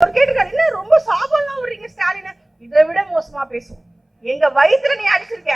அவர் கேட்டிருக்காரு என்ன ரொம்ப சாபம்லாம் விடுறீங்க ஸ்டாலின்? இதை விட மோசமா பேசுவோம். எங்க வயித்துல நீ அடிச்சிருக்க.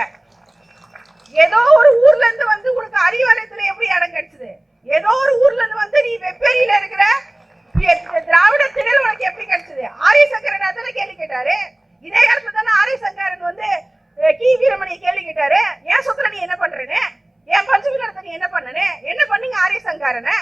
ஏதோ ஒரு ஊர்ல இருந்து வந்து உனக்கு அறிவாலயத்துல எப்படி இடம் கிடைச்சது? ஏதோ ஒரு ஊர்ல இருந்து வந்து நீ வெப்பேரியில இருக்கிற திராவிட திடல் உனக்கு எப்படி கிடைச்சது? ஆரிய சங்கரன் தானே கேள்வி கேட்டாரு. இதே இடத்துல தானே ஆரிய சங்கரன் வந்து கி. வீரமணியை கேள்வி கேட்டாரு. ஏன் சொத்துல நீ என்ன பண்றேன்னு? என் பஞ்சமி நீ என்ன பண்ணனே? என்ன பண்ணீங்க ஆரிய சங்காரனை?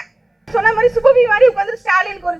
சொன்ன மாதிரி சுபவி மாதிரி உட்காந்து ஸ்டாலின் ஒரு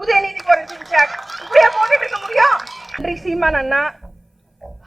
உதயநிதிக்கு ஒரு ஜிங் இப்படியே போட்டுட்டு இருக்க முடியும்? நன்றி சீமான் அண்ணா.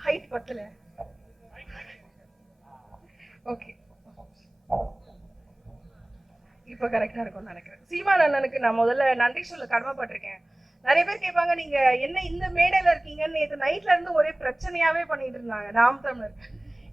ஹைட் பத்தல. ஓகே இப்ப கரெக்டா இருக்கும்னு நினைக்கிறேன். சீமான் அண்ணனுக்கு நான் முதல்ல நன்றி சொல்ல கடமைப்பட்டிருக்கேன். நிறைய பேர் கேட்பாங்க நீங்க என்ன இந்த மேடையில இருக்கீங்கன்னு நேற்று நைட்ல இருந்து ஒரே பிரச்சனையாவே பண்ணிட்டு இருந்தாங்க. நாம் தமிழர்.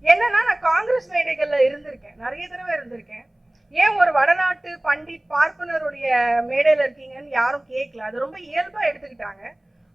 என்னன்னா நான் காங்கிரஸ் மேடைகள்ல இருந்திருக்கேன். நிறைய தடவை இருந்திருக்கேன். ஏன் ஒரு வடநாட்டு பண்டிட் பார்ப்பனருடைய மேடையில் இருக்கீங்கன்னு யாரும் கேட்கல அது ரொம்ப இயல்பாக எடுத்துக்கிட்டாங்க.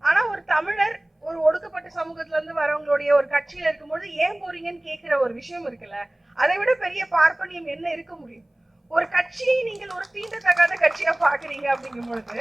ஆனால் ஒரு தமிழர் ஒரு ஒடுக்கப்பட்ட சமூகத்திலேருந்து வரவங்களுடைய ஒரு கட்சியில் இருக்கும்போது ஏன் போறீங்கன்னு கேட்குற ஒரு விஷயம் இருக்குல்ல? அதை விட பெரிய பார்ப்பனியம் என்ன இருக்க முடியும்? ஒரு கட்சியை நீங்கள் ஒரு தீண்டத்தகாத கட்சியாக பார்க்குறீங்க அப்படிங்கும் பொழுது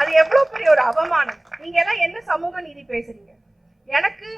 அது எவ்வளோ பெரிய ஒரு அவமானம். நீங்கள் எல்லாம் என்ன சமூக நீதி பேசுறீங்க? எனக்கு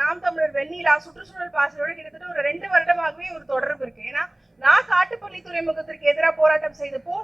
நாம் தமிழர் வெண்ணிலா சுற்றுச்சூழல் பாசனோட கிட்டத்தட்ட ஒரு ரெண்டு வருடமாகவே ஒரு தொடர்பு இருக்கு. ஏன்னா நான் காட்டுப்பள்ளி துறைமுகத்திற்கு எதிராக போராட்டம் செய்தப்போ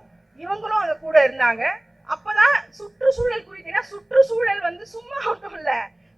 இவங்களும் அங்க கூட இருந்தாங்க. அப்பதான் சுற்றுச்சூழல் குறித்து சுற்றுச்சூழல் வந்து சும்மா ஒன்றும் இல்ல.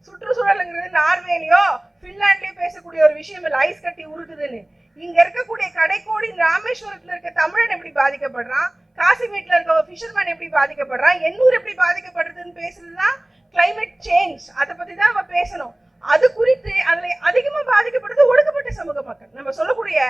சுற்றுச்சூழலுங்கிறது நார்வேலையோ பின்லாண்ட்லயோ பேசக்கூடிய ஒரு விஷயம் இல்லை. ஐஸ் கட்டி உருகுதுன்னு இங்க இருக்கக்கூடிய கடைக்கோடி ராமேஸ்வரத்துல இருக்க தமிழன் எப்படி பாதிக்கப்படுறான்? காசிமேட்ல இருக்க ஃபிஷர்மேன் எப்படி பாதிக்கப்படுறான்? எண்ணூர் எப்படி பாதிக்கப்படுறதுன்னு பேசுறதுதான் கிளைமேட் சேஞ்ச் அதை பத்தி தான் நம்ம பேசணும். அது குறித்து அதுல அதிகமா பாதிக்கப்படுறது ஒடுக்கப்பட்ட சமூக மக்கள். நம்ம சொல்லக்கூடிய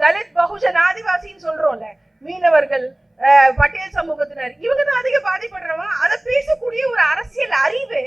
தலித் பகுஜன் ஆதிவாசின்னு சொல்றோம்ல மீனவர்கள் அஹ், பட்டியல் சமூகத்தினர் இவங்க தான் அதிக பாதிப்படுறவங்க. அதை பேசக்கூடிய ஒரு அரசியல் அறிவு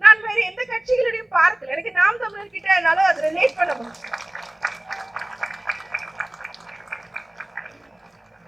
நான் வேற எந்த கட்சிகளிடையும் பார்க்கல. எனக்கு நாம் தமிழர் கிட்ட என்னால அதை ரிலேட் பண்ண முடியும்.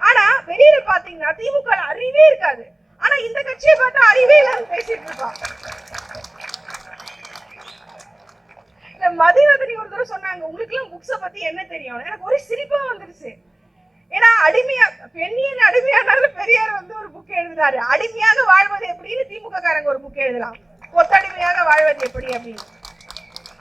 ஆனா வெளியில பாத்தீங்கன்னா திமுக அறிவே இருக்காது. ஆனா இந்த கட்சியை பார்த்தா அறிவே இல்லாம பேசிட்டு இருப்பான் இந்த மதிவதனி ஒரு தடவை சொன்னாங்க உங்களுக்கு எல்லாம் புக்ஸை பத்தி என்ன தெரியும்? எனக்கு ஒரே சிரிப்பா வந்துருச்சு. ஏன்னா அடிமையா பெண்ணியன் அடிமையானாலும் பெரியார் வந்து ஒரு புக் எழுதுறாரு. அடிமையாக வாழ்வது எப்படின்னு திமுக காரங்க ஒரு புக் எழுதலாம். கொத்தடிமையாக வாழ்வது எப்படி அப்படின்னு.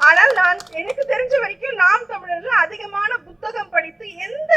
ஆனால் நான் எனக்கு தெரிஞ்ச வரைக்கும் நாம் தமிழர்ல அதிகமான புத்தகம் படித்து எந்த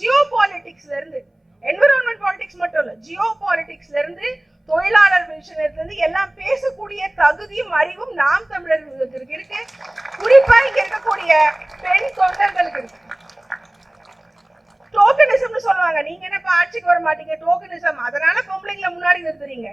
ஜியோ பாலிட்டிக்ஸ்ல இருந்து என்விரான்மெண்ட் பாலிடிக்ஸ் மட்டும் இல்ல ஜியோ பாலிட்டிக்ஸ்ல இருந்து தொழிலாளர் விஷயத்துலேருந்து எல்லாம் பேசக்கூடிய தகுதியும் அறிவும் நாம் தமிழர்களுக்கு இருக்கு இருக்கு. குறிப்பா இங்க இருக்கக்கூடிய பெண் தொண்டர்களுக்கு இருக்கு. டோக்கனிசம்னு சொல்லுவாங்க. நீங்க என்ன இப்ப ஆட்சிக்கு வர மாட்டீங்க? டோக்கனிசம் அதனால பொம்பளைங்களை முன்னாடி நிறுத்துறீங்க.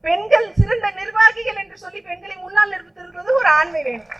பெண்கள் சிறந்த நிர்வாகிகள் என்று சொல்லி பெண்களை முன்னால் நிறுத்துறது ஒரு ஆண்மை வேணும்.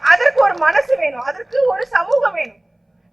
அதற்கு ஒரு மனசு வேணும். அதற்கு ஒரு சமூகம் வேணும்.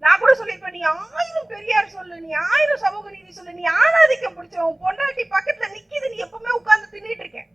நான் கூட சொல்லியிருப்பேன் நீ ஆயிரம் பெரியார் சொல்லு நீ ஆயிரம் சமூக நீதி சொல்லு நீ ஆணாதிக்கம் பிடிச்சவன் பொண்டாட்டி பக்கத்துல நிக்கிது நீ எப்பவுமே உட்கார்ந்து தின்னுட்டு இருக்கேன்.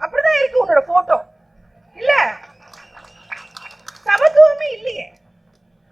அப்படிதான் இருக்கு உன்னோட போட்டோ இல்ல? சமத்துவமே இல்லையே.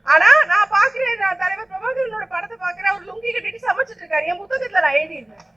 ஆனா நான் பாக்குறேன் நான் தலைவர் பிரபாகரனோட படத்தை பாக்குறேன் அவர் லுங்கி கட்டிட்டு சமைச்சிட்டு இருக்காரு. என் புத்தகத்துல நான் எழுதியிருந்தேன்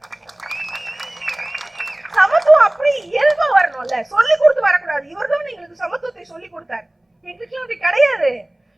சமத்துவம் அப்படி இயல்பா வரணும்ல சொல்லி கொடுத்து வரக்கூடாது இவர் தான் எங்களுக்கு சமத்துவத்தை சொல்லி கொடுத்தாரு எங்களுக்கு அப்படி கிடையாது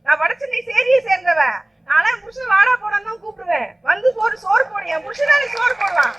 நான் வட சென்னை சேரியை சேர்ந்தவ நானே புருஷன் வாடா போடான்னு தான் கூப்பிடுவேன் வந்து சோறு சோறு போடு என் புருஷனாலே சோறு போடலாம்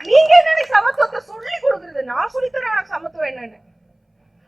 நீங்க என்ன சமத்துவத்தை சொல்லி கொடுக்குறது நான் சொல்லித்தரேன் உனக்கு சமத்துவம் என்னன்னு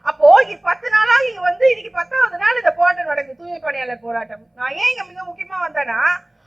அப்போ இது பத்து நாளா இங்க வந்து இன்னைக்கு பத்தாவது நாள் இந்த போராட்டம் நடக்குது. தூய்மை பணியாளர் போராட்டம். நான் ஏன் இங்க மிக முக்கியமா வந்தேன்னா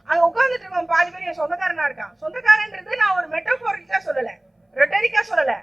அங்க உட்கார்ந்துட்டு இருக்கவன் பாதி பேர் என் சொந்தக்காரனா இருக்கான். சொந்தக்காரன்றது நான் ஒரு மெட்டோபோரிக்கா சொல்லல. ரெட்டரிக்கா சொல்லல.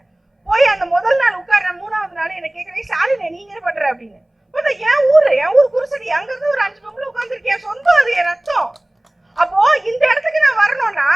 போய் அந்த முதல் நாள் உட்கார்ற மூணாவது நாள் என்ன கேக்குறேன் ஸ்டாலின் நீங்க பண்ற? அப்படின்னு. பார்த்தா என் ஊரு என் ஊர் குருசடி அங்க இருந்து ஒரு அஞ்சு பொம்பளை உட்கார்ந்துருக்கேன் சொந்தம் அது என் ரத்தம். அப்போ இந்த இடத்துக்கு நான் வரணும்னா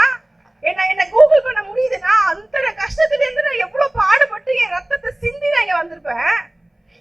என்ன என்ன கூகுள் பண்ண முடியுது அந்த கஷ்டத்துல இருந்து நான் எவ்வளவு பாடுபட்டு என் ரத்தத்தை சிந்தி நான் இங்க வந்திருப்பேன்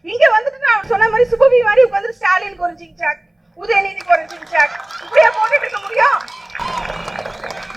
இங்க வந்துட்டு நான் சொன்ன மாதிரி சுபவி மாதிரி உட்காந்து ஸ்டாலினுக்கு ஒரு ஜிங் சாக் உதயநிதிக்கு ஒரு ஜிங் சாக் இப்படியே போட்டுட்டு இருக்க முடியும்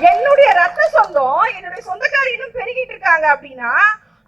என்னுடைய ரத்த சொந்தம் என்னுடைய சொந்தக்காரி இன்னும் பெருகிட்டு இருக்காங்க அப்படின்னா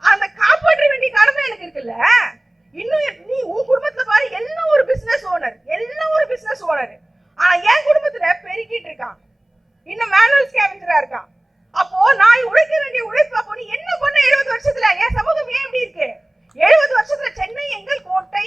அந்த காப்பாற்ற வேண்டிய கடமை எனக்கு இருக்குல்ல இன்னும் என்- நீ உன் குடும்பத்துல பாரு எல்லாம் ஒரு பிசினஸ் ஓனர் எல்லாம் ஒரு பிசினஸ் ஓனர் ஆனா என் குடும்பத்துல பெருகிட்டு இருக்கான் இன்னும் மேனுவல் ஸ்கேவெஞ்சரா இருக்கான் அப்போ நான் உழைக்க வேண்டிய உழைப்பு அப்போ நீ என்ன பண்ண எழுபது வருஷத்துல என் சமூகம் ஏன் இப்படி இருக்கு எழுபது வருஷத்துல சென்னை எங்கள் கோட்டை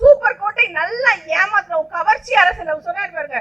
சூப்பர் கோட்டை நல்லா ஏமாத்துறோம் கவர்ச்சி அரசு சொன்னாரு பாருங்க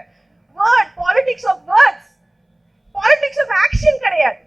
word politics of words politics of action கிடையாது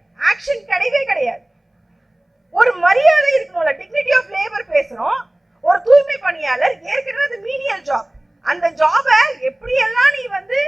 பேசுறோம் ஒரு தூய்மை பணியாளர் ஏற்கனவே அது மீனியல் ஜாப் அந்த ஜாபை எப்படியெல்லாம் நீ வந்து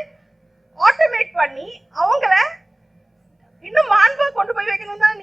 ஆட்டோமேட் பண்ணி அவங்கள இன்னும் மாண்பா கொண்டு போய்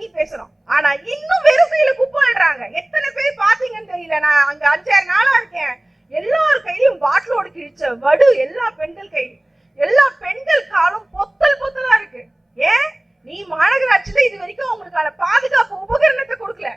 வைக்கணும் பேசுறோம் ஆனா இன்னும் வெறும் கையில குப்பாடுறாங்க எத்தனை பேர் பாத்தீங்கன்னு தெரியல. நான் அங்க அஞ்சாறு நாளா இருக்கேன். எல்லார் கையிலும் பாட்டிலோடு கிழிச்ச வடு எல்லா பெண்கள் கையிலும் எல்லா பெண்கள் காலும் பொத்தல் பொத்தலா இருக்கு. ஏன்? நீ மாநகராட்சியில இது வரைக்கும் அவங்களுக்கான பாதுகாப்பு உபகரணத்தை கொடுக்கல.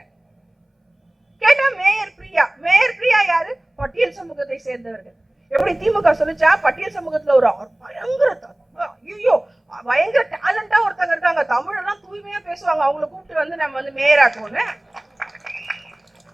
கேட்டா மேயர் பிரியா. மேயர் பிரியா யாரு? பட்டியல் சமூகத்தை சேர்ந்தவர்கள். எப்படி திமுக சொல்லிச்சா? பட்டியல் சமூகத்துல ஒரு பயங்கர ஐயோ பயங்கர டேலண்டா ஒருத்தங்க இருக்காங்க. தமிழ் எல்லாம் தூய்மையா பேசுவாங்க. அவங்கள கூப்பிட்டு வந்து நம்ம வந்து மேயராக்குவோன்னு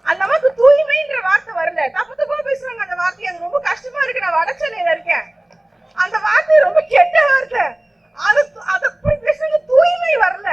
அந்த அம்மாவுக்கு தூய்மைன்ற வார்த்தை வரல. தப்பு தப்பா பேசுறாங்க அந்த வார்த்தை அது ரொம்ப கஷ்டமா இருக்கு. நான் வடச்சென்னையில இருக்கேன். அந்த வார்த்தை ரொம்ப கெட்ட வார்த்தை. அது அது அப்படி பேசுறது தூய்மை வரல.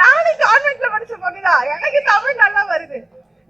நானும் கான்வென்ட்ல படிச்ச பொண்ணுதா. எனக்கு தமிழ் நல்லா வருது.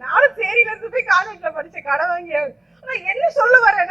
நானும் சேரியில இருந்து போய் கான்வென்ட்ல படிச்ச கடை வாங்கி ஆனா என்ன சொல்ல வரேன்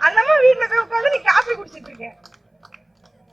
அந்த அம்மா போய் உட்காந்து நீ காப்பி குடிச்சிட்டு இருக்கேன்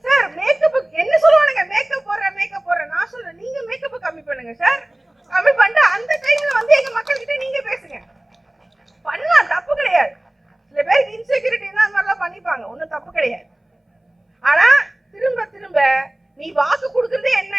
சார் மேக்கப் என்ன சொல்லுவானுங்க? மேக்கப் போடுறேன் மேக்கப் போடுறேன். நான் சொல்றேன் நீங்க மேக்கப்பை கம்மி பண்ணுங்க சார் கம்மி பண்ணிட்டு அந்த டைம்ல வந்து எங்க மக்கள்கிட்ட நீங்க பேசுங்க. பண்ணலாம் தப்பு கிடையாது. சில பேர் இன்செக்யூரிட்டி அந்த மாதிரிலாம் பண்ணிப்பாங்க. ஒன்றும் தப்பு கிடையாது. ஆனா திரும்ப திரும்ப நீ வாக்கு கொடுக்கறதே என்ன?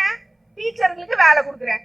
டீச்சர்களுக்கு வேலை கொடுக்குறேன்.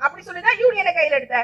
அப்படி சொல்லி தான் யூனியனை கையில் எடுத்த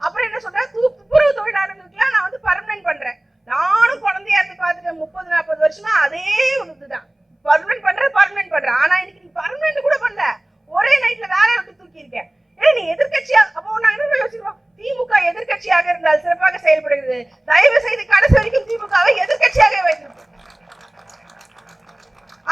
அப்புறம் என்ன சொல்ற துப்புரவு தொழிலாளர்களுக்குலாம் நான் வந்து பர்மனன்ட் பண்றேன் நானும் குழந்தையா இருந்து பார்த்துட்டேன் முப்பது நாற்பது வருஷமா அதே இதுதான் பர்மனன்ட் பண்றேன் பர்மனன்ட் பண்றேன் ஆனா இன்னைக்கு நீ பர்மனன்ட் கூட பண்ணல. ஒரே நைட்ல வேலையை விட்டு தூக்கி இருக்கேன் ஏன் நீ எதிர்கட்சியா அப்போ நாங்க என்ன யோசிக்கிறோம் திமுக எதிர்கட்சியாக இருந்தால் சிறப்பாக செயல்படுகிறது. தயவு செய்து கடைசி வரைக்கும் திமுகவை எதிர்கட்சியாக வைத்திருக்கும்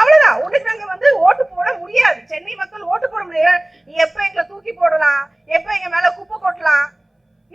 அவ்வளவுதான். உனக்கு நாங்க வந்து ஓட்டு போட முடியாது. சென்னை மக்கள் ஓட்டு போட முடியாது நீ எப்ப எங்களை தூக்கி போடலாம்? எப்ப எங்க மேல குப்பை கொட்டலாம்?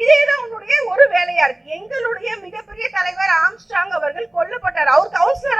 இதேதான் உன்னுடைய ஒரு வேலையா இருக்கு. எங்களுடைய மிகப்பெரிய தலைவர் ஆம்ஸ்டாங் அவர்கள் கொல்லப்பட்டார். அவர் கவுன்சிலர்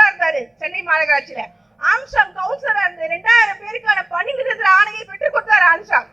இருந்தாரு மாநகராட்சியில ஆம்ஸ்ட்ராங் கவுன்சிலர் அந்த ரெண்டாயிரம் பேருக்கான பணி நிறுத்தற ஆணையை பெற்றுக் கொடுத்தார் ஆம்ஸ்ட்ராங்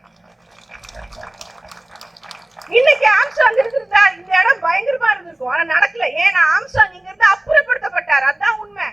இன்னைக்கு ஆம்சாங் இருந்திருந்தா இந்த இடம் பயங்கரமா இருந்திருக்கும். ஆனா நடக்கல. ஏன்னா ஆம்சாங் இங்க இருந்து அப்புறப்படுத்தப்பட்டார். அதான் உண்மை.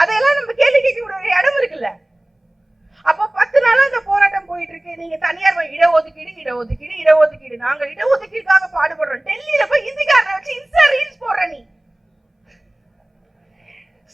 அதையெல்லாம் நம்ம கேள்வி கேட்க ஒரு இடம் இருக்குல்ல. அப்போ பத்து நாளா இந்த போராட்டம் போயிட்டு இருக்கு. நீங்க தனியார் இடஒதுக்கீடு இடஒதுக்கீடு இடஒதுக்கீடு. நாங்க இடஒதுக்கீடுக்காக பாடுபடுறோம். டெல்லியில போய் ஹிந்திக்காரனை வச்சு இன்ஸ்டா ரீல்ஸ் போடுற நீ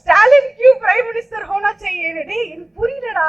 ஸ்டாலின் கியூ பிரைம் மினிஸ்டர் ஹோனா செய்யடி எனக்கு புரியலடா.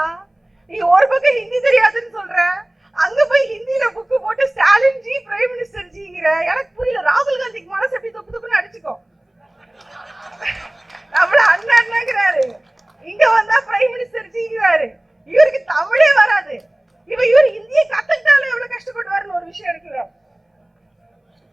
நீ ஒரு பக்கம் ஹிந்தி தெரியாதுன்னு சொல்ற. அங்க போய் ஹிந்தில புக்கு போட்டு ஸ்டாலின் ஜி பிரைம் மினிஸ்டர் ஜிங்கிற. எனக்கு புரியல. ராகுல் காந்திக்கு மனசு எப்படி தொப்பு தொப்புன்னு அடிச்சுக்கோ. நம்மள அண்ணன் அண்ணங்கிறாரு இங்க வந்தா பிரைம் மினிஸ்டர் ஜிங்கிறாரு இவருக்கு தமிழே வராது. இவ இவர் இந்திய கத்துக்கிட்டாலும் எவ்வளவு கஷ்டப்படுவாருன்னு ஒரு விஷயம் இருக்குல்ல.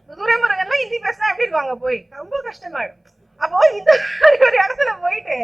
இந்த துரைமுருகன்லாம் ஹிந்தி பேசினா எப்படி இருப்பாங்க போய்? ரொம்ப கஷ்டமாயிடும். அப்போ இந்த மாதிரி ஒரு இடத்துல போயிட்டு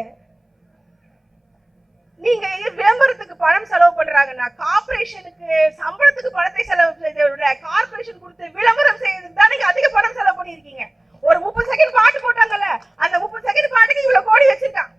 நீங்க விளம்பரத்துக்கு பணம் செலவு பண்றாங்கன்னா கார்பரேஷனுக்கு சம்பளத்துக்கு பணத்தை செலவு செய்யறதை விட கார்பரேஷன் கொடுத்து விளம்பரம் செய்யறதுக்கு தான் நீங்க அதிக பணம் செலவு பண்ணிருக்கீங்க ஒரு முப்பது செகண்ட் பாட்டு போட்டாங்கல்ல அந்த முப்பது செகண்ட் பாட்டுக்கு இவ்வளவு கோடி வச்சிருக்கான்.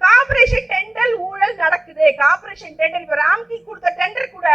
கார்பரேஷன் டெண்டர் ஊழல் நடக்குது. கார்பரேஷன் டெண்டர் இப்ப ராம்கி கொடுத்த டெண்டர் கூட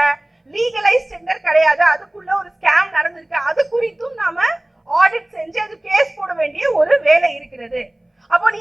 லீகலைஸ் டெண்டர் கிடையாது. அதுக்குள்ள ஒரு ஸ்கேம் நடந்திருக்கு. அது குறித்தும் நாம ஆடிட் செஞ்சு அது கேஸ் போட வேண்டிய ஒரு வேலை இருக்கிறது. அப்போ நீ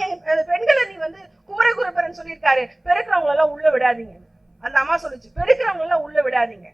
பெண்களை நீ வந்து குமரகுருபரன் சொல்லியிருக்காரு பெருக்கிறவங்க எல்லாம் உள்ள விடாதீங்க. அந்த அம்மா சொல்லுச்சு பெருக்கிறவங்க எல்லாம் உள்ள விடாதீங்க.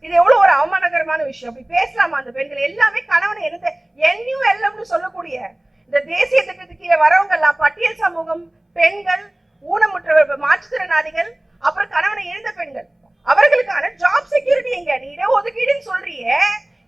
இது எவ்வளவு ஒரு அவமானகரமான விஷயம். அப்படி பேசலாமா அந்த பெண்கள்? எல்லாமே கணவனை என்னது என்யூ எல்லம்னு சொல்லக்கூடிய இந்த தேசிய திட்டத்துக்கு வரவங்க எல்லாம் பட்டியல் சமூகம் பெண்கள் ஊனமுற்றவர் மாற்றுத்திறனாளிகள் அப்புறம் கணவனை இழந்த பெண்கள். அவர்களுக்கான ஜாப் செக்யூரிட்டி எங்க? நீ இடஒதுக்கீடுன்னு சொல்றியே.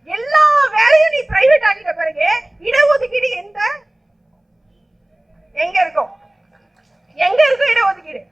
எல்லா வேலையும் நீ பிரைவேட் ஆகிட்ட பிறகு இடஒதுக்கீடு எந்த? எங்க இருக்கும்? எங்க இடம் ஒதுக்கீடு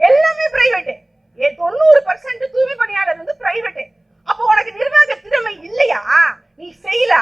எல்லாமே பிரைவேட் தொண்ணூறு பர்சன்ட் தூய்மை பணியாளர் வந்து பிரைவேட் அப்போ உனக்கு நிர்வாக திறமை இல்லையா? நீ செய்யலா?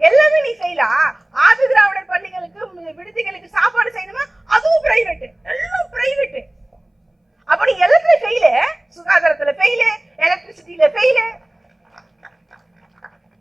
எல்லாமே நீ செய்யலாம் ஆதி திராவிடர் பள்ளிகளுக்கு விடுதிகளுக்கு சாப்பாடு செய்யணுமா? அதுவும் பிரைவேட் எல்லாம் பிரைவேட் அப்ப நீ எல்லாத்துல ஃபெயிலு சுகாதாரத்துல ஃபெயிலு எலக்ட்ரிசிட்டில ஃபெயிலு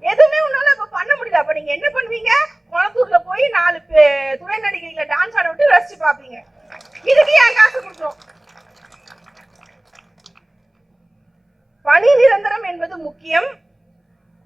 எதுவுமே உன்னால இப்ப பண்ண முடியல அப்ப நீங்க என்ன பண்ணுவீங்க குளத்தூர்ல போய் நாலு பே- துணை நடிகைகளை டான்ஸ் ஆட விட்டு ரசிச்சு பாப்பீங்க இதுக்கு ஏன் காசு கொடுக்கணும் பணி நிரந்தரம் என்பது முக்கியம்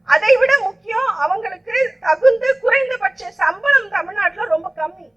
அதை விட முக்கியம் அவங்களுக்கு தகுந்த குறைந்தபட்ச சம்பளம் தமிழ்நாட்டுல ரொம்ப கம்மி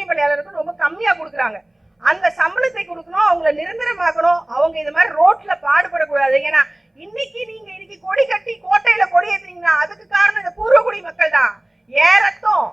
தூய்மை பணியாளருக்கு ரொம்ப கம்மியா கொடுக்குறாங்க. அந்த சம்பளத்தை கொடுக்கணும் அவங்கள நிரந்தரமாக்கணும் அவங்க இது மாதிரி ரோட்ல பாடுபடக்கூடாது. ஏன்னா இன்னைக்கு நீங்க இன்னைக்கு கொடி கட்டி கோட்டையில கொடி ஏத்துறீங்கன்னா அதுக்கு காரணம் இந்த பூர்வகுடி மக்கள் தான். ஏன் ரத்தம்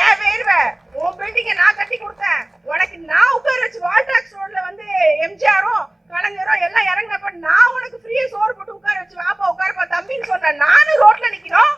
ஏன் வேர்வை உன் பில்டிங்க நான் கட்டி கொடுத்தேன். உனக்கு நான் உட்கார வச்சு வால்டாக்ஸ் ரோட்ல வந்து எம்ஜிஆரும் கலைஞரும் எல்லாம் இறங்கினப்ப நான் உனக்கு ஃப்ரீயா சோறு போட்டு உட்கார வச்சு வாப்பா உட்காரப்பா தம்பின்னு சொன்னேன் நானும் ரோட்ல நிக்கிறோம்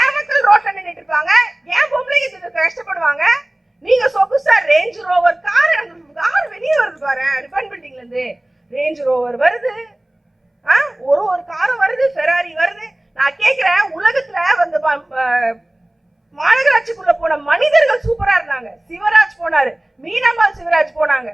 ஏன் மக்கள் ரோட்ல நின்னுட்டு இருப்பாங்க? ஏன் பொம்பளைங்க கஷ்டப்படுவாங்க? நீங்க சொகுசா ரேஞ்ச் ரோவர் கார் கார் வெளியே வருது பாரு ரிப்பன் பில்டிங்ல இருந்து. ரேஞ்ச் ரோவர் வருது. ஆ, ஒரு ஒரு காரும் வருது ஃபெராரி வருது. நான் கேட்கிறேன் உலகத்துல வந்து மாநகராட்சிக்குள்ள போன மனிதர்கள் சூப்பரா இருந்தாங்க. சிவராஜ் போனாரு மீனம்மாள் சிவராஜ் போனாங்க.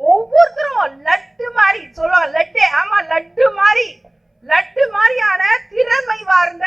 ஒவ்வொருத்தரும் லட்டு மாதிரி சொல்லுவாங்க லட்டு ஆமா லட்டு மாதிரி லட்டு மாதிரியான திறமை வார்ந்த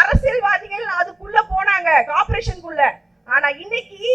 அரசியல்வாதிகள் அதுக்குள்ள போனாங்க கார்பரேஷனுக்குள்ள ஆனா இன்னைக்கு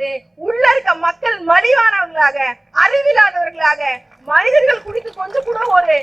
வெளியே உள்ள இருக்க மக்கள் மலிவானவர்களாக அறிவில்லாதவர்களாக மனிதர்கள் குறித்து கொஞ்சம் கூட ஒரு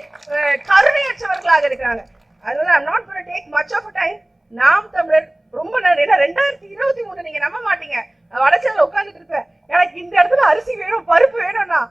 கருணையற்றவர்களாக இருக்கிறாங்க. அதனால I'm not gonna take much of time நாம் தமிழர் ரொம்ப நன்றி. ஏன்னா ரெண்டாயிரத்தி இருபத்தி மூணு நீங்க நம்ப மாட்டீங்க. நான் உட்காந்துட்டு இருப்பேன். எனக்கு இந்த இடத்துல அரிசி வேணும் பருப்பு வேணும்னா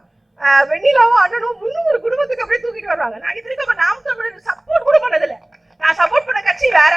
வெண்ணிலாவும் அண்ணனும் முன்னூறு குடும்பத்துக்கு அப்படியே தூக்கிட்டு வருவாங்க. நான் இது இருக்க நாம் தமிழர் சப்போர்ட் கூட பண்ணதில்லை. நான் சப்போர்ட் பண்ண கட்சி வேற.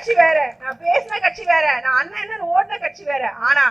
கட்சி வேற. நான் பேசின கட்சி வேற. நான் அண்ணன் என்ன ஓடின கட்சி வேற. ஆனா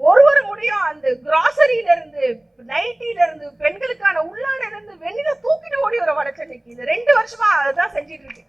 ஒரு ஒரு முடியும் அந்த கிராசரியில இருந்து நைட்டில இருந்து பெண்களுக்கான உள்ளான இருந்து வெளியில தூக்கிட்டு ஓடி வர வடச்சென்னைக்கு இது ரெண்டு வருஷமா அதுதான் செஞ்சிட்டு இருக்கு.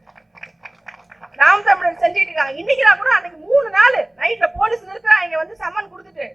நாம் தமிழர் செஞ்சிட்டு இருக்காங்க. இன்னைக்கு நான் கூட அன்னைக்கு மூணு நாள் நைட்ல போலீஸ் நிறுத்துறாங்க வந்து சம்மன் கொடுத்துட்டு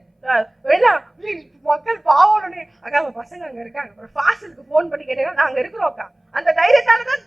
மக்கள் பாவம்னு அக்கா பசங்க அங்க இருக்காங்க. அப்புறம் ஃபாஸ்டலுக்கு போன் பண்ணி கேட்டாங்க நாங்க இருக்கிறோம் அக்கா. அந்த தைரியத்தால தான்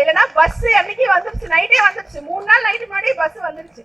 இல்லைன்னா பஸ் அன்னைக்கு வந்துருச்சு நைட்டே வந்துருச்சு. மூணு நாள் நைட்டு முன்னாடியே பஸ் வந்துருச்சு.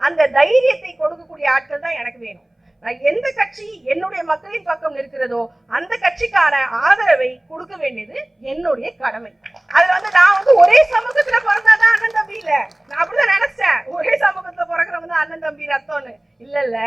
அந்த தைரியத்தை கொடுக்கக்கூடிய ஆட்கள் தான் எனக்கு வேணும். நான் எந்த கட்சி என்னுடைய மக்களின் பக்கம் இருக்கிறதோ அந்த கட்சிக்கான ஆதரவை கொடுக்க வேண்டியது என்னுடைய கடமை. அதுல வந்து நான் வந்து ஒரே சமூகத்துல பிறந்தாதான் அண்ணன் தம்பி இல்ல. நான் அப்படிதான் நினைச்சேன். ஒரே சமூகத்துல பிறக்கிறவங்க தான் அண்ணன் தம்பி ரத்தம்னு. இல்ல இல்ல.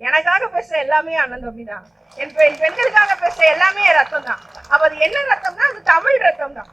எனக்காக பேசுற எல்லாமே அண்ணன் தம்பி தான் என் பெண்களுக்காக பேசுற எல்லாமே ரத்தம் தான் அப்ப அது என்ன ரத்தம்னா அது தமிழ் ரத்தம் தான்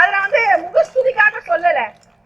அதுல வந்து முகஸ்துதிக்காக சொல்லல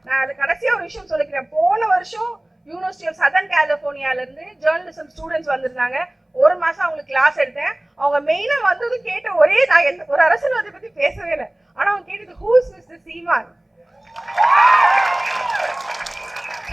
நான் அது கடைசியா ஒரு விஷயம் சொல்லிக்கிறேன் போன வருஷம் யூனிவர்சிட்டி ஆஃப் சதர்ன் கலிஃபோர்னியால இருந்து ஜேர்னலிசம் ஸ்டூடெண்ட்ஸ் வந்திருந்தாங்க ஒரு மாசம் அவங்களுக்கு கிளாஸ் எடுத்தேன் அவங்க மெயினா வந்தது கேட்ட ஒரே நான் எந்த ஒரு அரசியல்வாதி பத்தி பேசவே இல்லை ஆனா அவங்க கேட்டது ஹூஸ் மிஸ்டர் சீமான்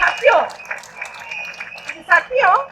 சத்தியம் இது சத்தியம்.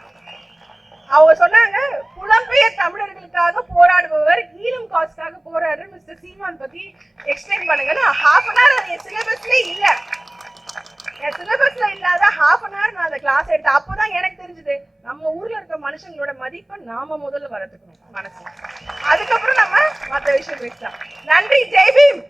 அவங்க சொன்னாங்க புலம்பெயர் தமிழர்களுக்காக போராடுபவர் ஈழம் காசுக்காக போராடுற மிஸ்டர் சீமான் பத்தி எக்ஸ்பிளைன் பண்ணுங்கன்னா ஹாஃப் அன் ஹவர் என் சிலபஸ்ல இல்ல. என் சிலபஸ்ல இல்லாத ஹாஃப் அன் ஹவர் நான் அந்த கிளாஸ் எடுத்தேன். அப்போதான் எனக்கு தெரிஞ்சது நம்ம ஊர்ல இருக்க மனுஷங்களோட மதிப்பை நாம முதல்ல வரதுக்கணும் மனசு. அதுக்கப்புறம் நம்ம மத்த விஷயம் பேசலாம். நன்றி ஜெய்பீம்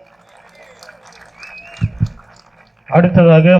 அடுத்ததாக